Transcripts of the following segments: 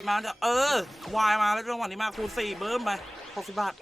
มาจะเออวายมาแล้วจังหวะนี้มาคูณสี่เบิ้มไปหกสิบบาท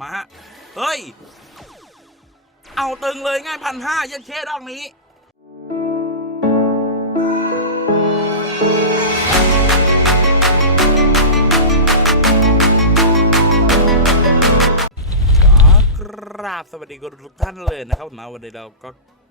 มาฮะ เฮ้ย เอาตึงเลยง่ายพันห้ายันเชดอกนี้ราบสวัสดีทุกท่านเลยนะครับนะวันนี้เราก็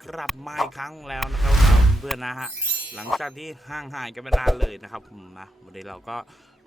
กลับมาอีกครั้งแล้วนะครับเพื่อนนะฮะหลังจากที่ห่างหายกันไปนานเลยนะครับผมนะวันนี้เราก็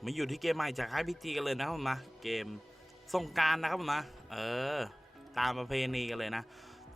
มาอยู่ที่เกมใหม่จากค่ายพีจีกันเลยนะครับผมนะเกมสงการนะครับผมนะเออ ตามประเพณีกันเลยนะ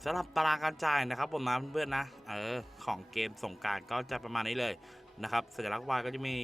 สำหรับตารางการจ่ายนะครับผมนะเพื่อนๆนะเออของเกมสงการก็จะประมาณนี้เลยนะครับสัญลักษณ์วายก็จะมี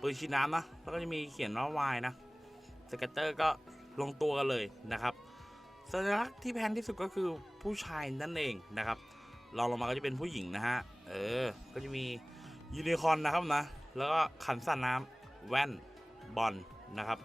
ปืนชีน้ำนะแล้วก็จะมีเขียนว่าวายนะสเก็ตเตอร์ก็ลงตัวกันเลยนะครับสัญลักษณ์ที่แพงที่สุดก็คือผู้ชายนั่นเองนะครับ รองลงมาก็จะเป็นผู้หญิงนะฮะ เออ ก็จะมียูนิคอนนะครับนะ แล้วก็ขันสันน้ำแว่นบอลนะครับ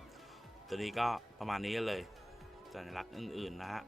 ตัวนี้ก็ประมาณนี้เลยสัญลักษณ์อื่นๆนะฮะ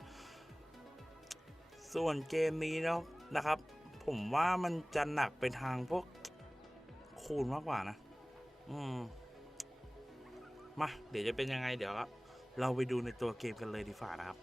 ส่วนเกมนี้เนาะนะครับ ผมว่ามันจะหนักไปทางพวกคูณมากกว่านะ อืม มา เดี๋ยวจะเป็นยังไงเดี๋ยวเราไปดูในตัวเกมกันเลยดีฝ่านะครับ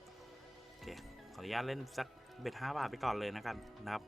โอเค ขออนุญาตเล่นสัก เบ็ดห้าบาทไปก่อนเลยนะกันนะครับ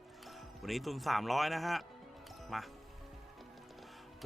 วันนี้ทุนสามร้อยนะฮะ มา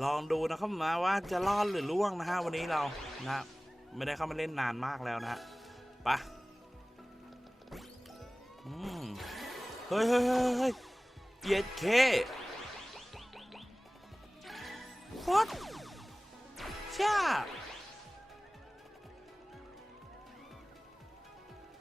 ลองดูนะครับนะว่าจะรอดหรือล่วงนะฮะวันนี้เรานะไม่ได้เข้ามาเล่นนานมากแล้วนะฮะปะอืมเฮ้ยเฮ้ยเฮ้ยเฮ้ยเย็ดเค what ช่า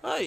เฮ้ย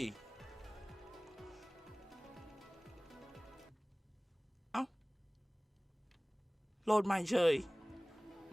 โหลดใหม่เฉย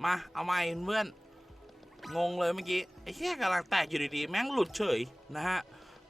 มาเอาใหม่เพื่อนงงเลยเมื่อกี้ไอ้แค่กำลังแตกอยู่ดีๆ แม่งหลุดเฉยนะฮะ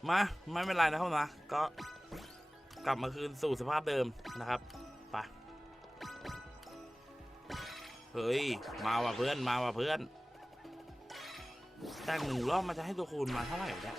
มาไม่เป็นไรนะครับนะ ก็กลับมาคืนสู่สภาพเดิมนะครับไปเฮ้ย มาว่ะเพื่อนมาว่ะเพื่อน แต่หนึ่งรอบมันจะให้ตัวคูณมาเท่าไหร่เนี่ย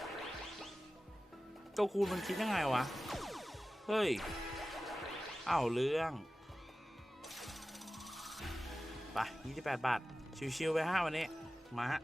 ตัวคูณมันคิดยังไงวะ เฮ้ยอ้าวเรื่อง ไป28 บาท ชิวๆไปห้าวันนี้ มาฮะ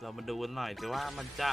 เรามาดูกันหน่อยสิว่ามันจะ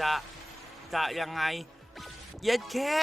จะ จะยังไง เย็ดแค่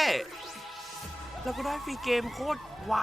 เราก็ได้ฟรีเกมโคตรไว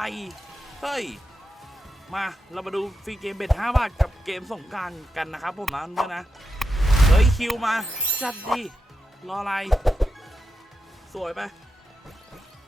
เฮ้ย มาเรามาดูฟรีเกมเบ็ด5บาทกับเกมสงกรารกันนะครับผมนะเพื่อนนะ เฮ้ย คิวมา จัดดิรออะไร สวยไป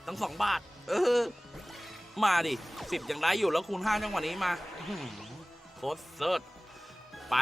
ตั้งสองบาท เออ มาดิสิบยังได้อยู่แล้วคูณห้าจังหวะนี้มาโคตรเซิร์ชไป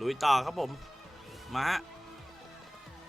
ลุยต่อครับผม มาฮะ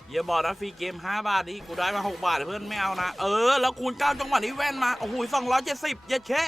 อย่าบอกนะฟรีเกม 5 บาทนี่กูได้มา 6 บาทเพื่อนไม่เอานะ เออ แล้วคูณ 9 จังหวะนี้แว่นมา โอ้โห270เย็ดแค่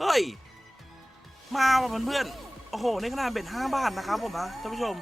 เฮ้ย มาว่ะเพื่อนๆโอ้โห ในขนาดเป็น5บาทนะครับผมนะท่านผู้ชม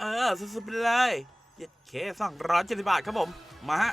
เออ สุดๆไปเลยเย็ดเคสองร้อยเจ็ดสิบบาทครับผม มาฮะ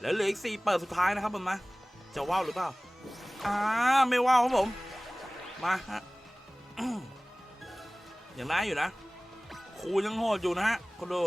แล้วเหลืออีกสี่เปิดสุดท้ายนะครับผมนะจะว่าวหรือเปล่าอ่าไม่ว่าวครับผม มาฮะอื้อยังได้อยู่นะคูยังโหดอยู่นะฮะคุณดู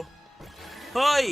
เฮ้ย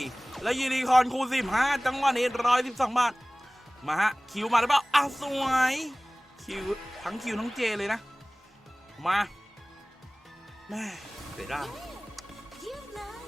แล้วยูนิคอนคูสิบห้าจังหวะนี้ร้อยสิบสองบาท มาฮะ คิวมาหรือเปล่าอ้าวสวยคิวทั้งคิวทั้งเจเลยนะ มาแม่เสียดาย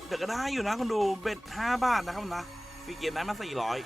แต่ก็ได้อยู่นะคุณดูเบ็ดห้าบาทนะครับนะฟรีเกมได้มาสี่ร้อย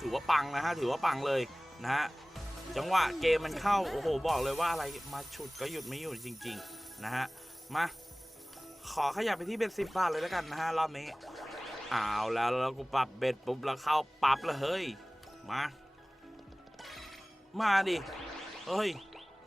ถือว่าปังนะฮะถือว่าปังเลยนะฮะจังหวะเกมมันเข้าโอ้โหบอกเลยว่าอะไรมาฉุดก็หยุดไม่อยู่จริง ๆนะฮะมาขอขยับไปที่เบ็ดสิบบาทเลยแล้วกันนะฮะรอบนี้เอาแล้วแล้วกูปรับเบ็ดปุ๊บแล้วเข้าปรับแล้วเฮ้ยมามาดิเฮ้ย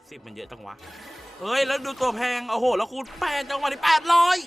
สิบมันเยอะจังวะเฮ้ยแล้วดูตัวแพงโอ้โหแล้วคูณแปดจังหวะนี้แปดร้อย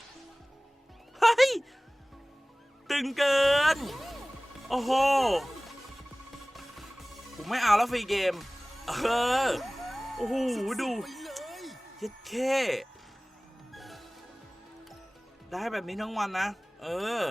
เฮ้ยตึงเกินโอ้โห ผมไม่เอาแล้วฟรีเกม เออ โอ้โห ดูเย็ดเคได้แบบนี้ทั้งวันนะ เออ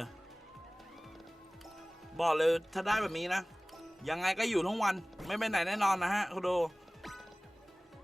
บอกเลยถ้าได้แบบนี้นะ ยังไงก็อยู่ทั้งวัน ไม่ไปไหนแน่นอนนะฮะคุณดู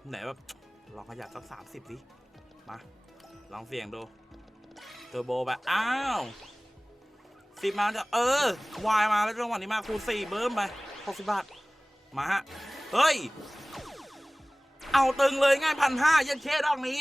ไหนแบบลองขยับสักสามสิบดิ มา ลองเสี่ยงดูเทอร์โบแบบอ้าวสิบมาจะเออ วายมาแล้วจังหวะนี้มาคูสี่เบิ้มไปหกสิบบาท มาฮะ เฮ้ย เอาตึงเลยง่ายพันห้ายัดเคดอกนี้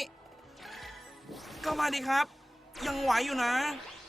ก็มาดีครับ ยังไหวอยู่นะ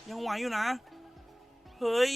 ยังไหวอยู่นะ เฮ้ย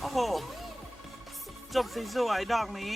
โอ้โห จบสวยๆดอกนี้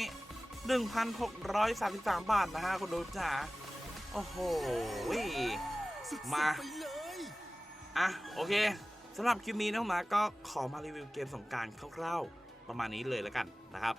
1,633 บาทนะฮะคุณดูจ๋าโอ้โห มา อะ โอเคสำหรับคลิปนี้นะผมนะก็ขอมารีวิวเกมสงการคร่าวๆ ประมาณนี้เลยแล้วกันนะครับ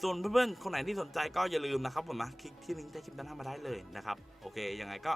ส่วนเพื่อนๆ คนไหนที่สนใจก็อย่าลืมนะครับผมนะคลิกที่ลิงก์ใต้คลิปด้านล่างมาได้เลยนะครับ โอเค ยังไงก็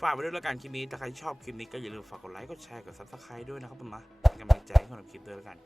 ฝากไว้ด้วยแล้วกันคลิปนี้ ถ้าใครชอบคลิปนี้ก็อย่าลืมฝากกดไลค์ กดแชร์ กดซับสไครต์ด้วยนะครับผมนะเป็นกำลังใจให้คนทำคลิปด้วยแล้วกัน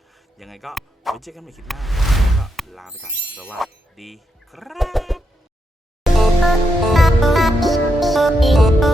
ยังไงก็ไว้เจอกันในคลิปหน้าแล้วก็ลาไปก่อน สวัสดีครับ